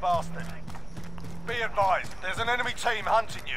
bastard. Be advised, there's an enemy team hunting you.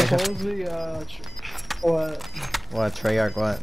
Supposedly, uh, what? What, Treyarch, what?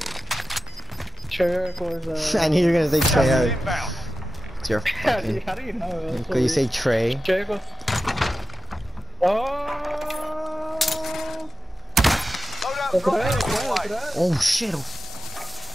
Treyarch was, uh... I knew you were gonna say Gas is Treyarch. It's your how, do you, fucking... how do you know? Could you say Trey? Treyarch was... Oh! Load out Look that, on look the at way. that. Oh shit!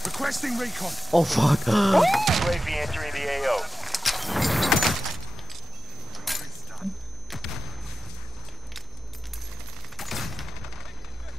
Requesting recon. Oh fuck! Um, UAV entering the AO.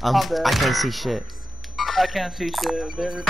I'm, I'm. I can't see shit. I can't see shit. There.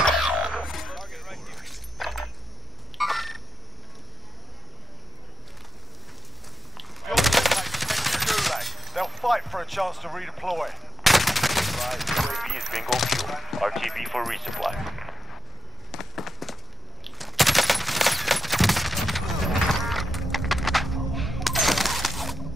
Your teammates sent you. They'll fight for a chance to redeploy. UAV is bingo fuel. RTB for resupply.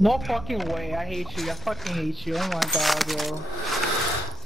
No fucking way. I hate you. I fucking hate you. Oh my god, bro.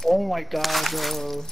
Oh my god, bro.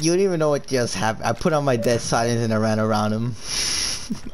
You don't even know what just happened. I put on my dead silence and I ran around him.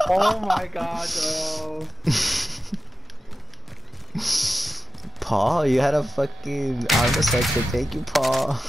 Oh my god, bro. Paul, you had a fucking arm sector. Thank you, Paul.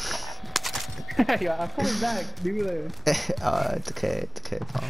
yeah, I'm pulling back. Do that. uh, it's okay, it's okay, Paul.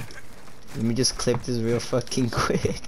Let me just clip this real fucking quick.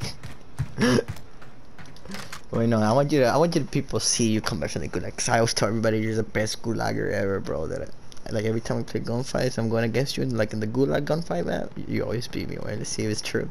Wait, no, I want you to, I want you to people see you come back from the gulag. Cause I always tell everybody you're the best gulager ever, bro. That I, like every time we play gunfights, I'm going against you. And like in the gulag gunfight map, you always beat me. Wait, let's see if it's true.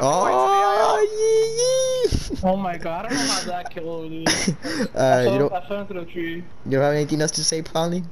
Oh, to yeah, Oh my god, I don't know how that killed dude. yeah. I Uh, you don't, I fell into the tree. you don't have anything else to say, Polly?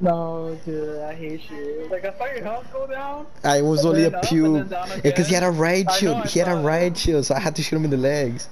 No, dude, I hate you. Like, I saw your health go down. I was only a then up and pew. Yeah, cause he had a again. riot know, shield. He had a saw that. riot shield, so I had to shoot him in the legs.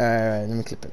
Alright, let me clip it.